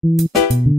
Música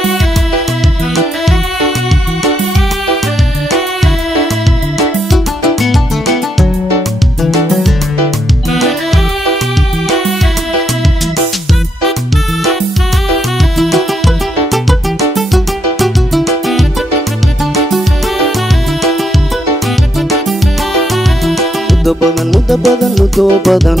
badan muddo badan muddo badan.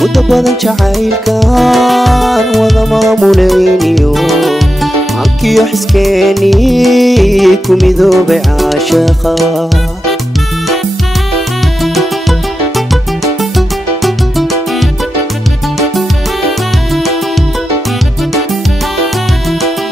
Muddo badan jacaylkan wada maamulayniyo halkiyo xiskeeni ku midoobay caashaqa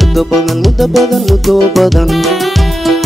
muddo badan muddo badan muddo badan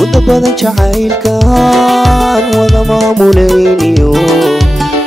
وانت بدن شعيل كان وذا ما مولينيو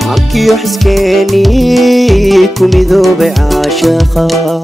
عكي يحس كيني كومي ذوب عاشقا.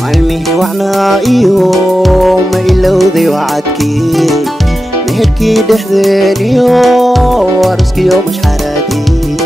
معلمي وعنا ايو ما إلا وذي وعدكي meherkii dhexdeeniyo araskiyo mashxaraadii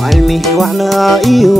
maalmihii wacnaa iyo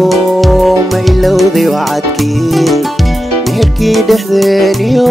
ma ilowday wacadkii meherkii dhexdeeniyo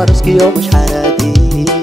araskiyo mashxaraadii muraadkaan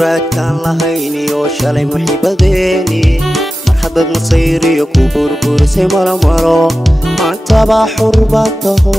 lahayn iyo shalay muxiibadeeni mar haddaad masayriyo ku burburisay malamalo maantabaa xur baad taho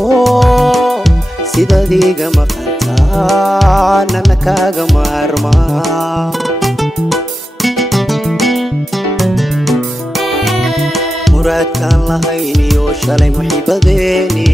sidaad iiga maqantaa nana kaaga maarmaa muraadkaan lahayn iyo shalay muxiibadeeni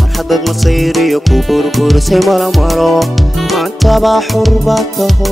mar haddaad masayriyo ku burburisay malamalo maantabaa xur baad taho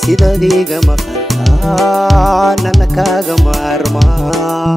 sidaad iiga maqantaa nana kaaga maarmaa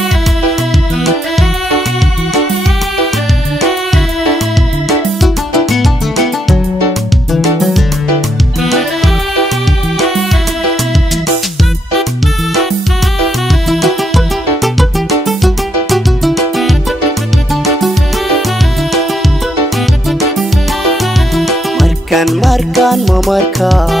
مركان ما مركان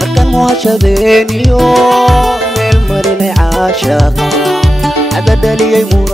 مركان مو عشاذينيو ميل مريني عاشقا عدا دالي اي من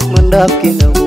اسمان دافكي نمو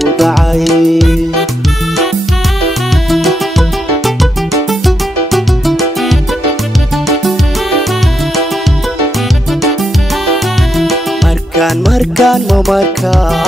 مركان مركان ما مركان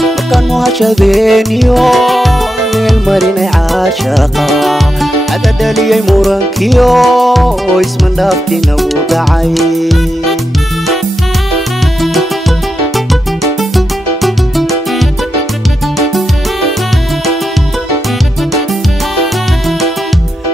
مركان مو عشاذينيو ميل مريني شقا هذا دالي مركيو اسم دافتي نوقعي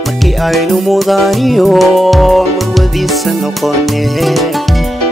مركي عينو مضانيو مروذي سنقوني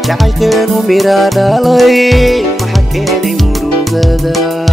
شعي كانو ميرا دالي محكيني مروغدان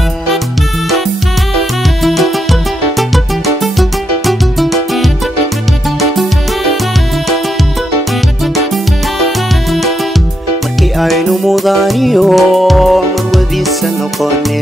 aynu mudaaniyo marwadiisa noqone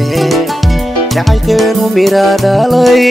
jacaylkeenu mira dhalay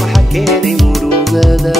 maxa keenay murugada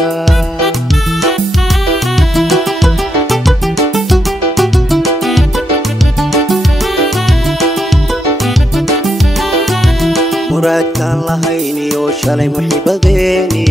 muraadkaan lahayn iyo shalay muxiibadeeni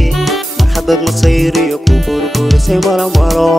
mar haddaad masayriyo ku burburisay malamalo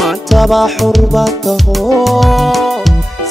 maantabaa xur baad taho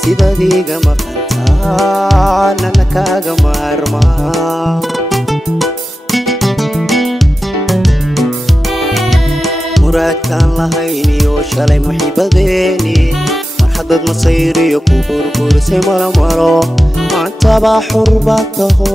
sidaad iiga maqantaa nana kaaga maarmaa muraadkaan lahayniyo shalay muxiibadeeni mar haddaad masayriyo ku burburisay malomalo maantabaa xurba taho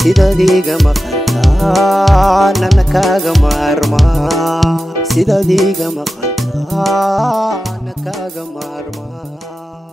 sidaad iiga maqantaa nana kaaga maarmaa sidaad iiga maqantaa nana kaaga maarmaa